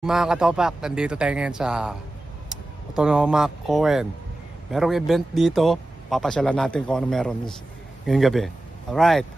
Mga katopak, nandito tayo ngayon sa Autonoma Cohen. Merong event dito, papasyalan natin kung ano meron ngayong gabi. Alright!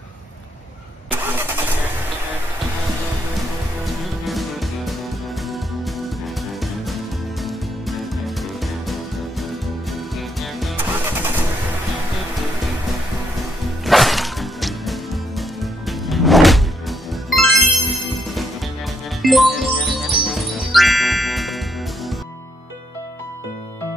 Yeah.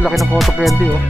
ang laki ng cotton candy, oh.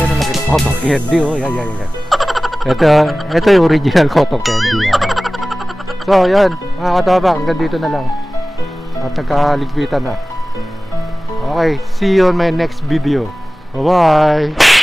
Ang laki ng cotton candy, oh. Yan, yan, yan. Ito, ito yung original cotton candy. ah. So, yan. Mga katabang, hanggang dito na lang. At nagkaligpitan na. Okay, see you on my next video. Bye-bye!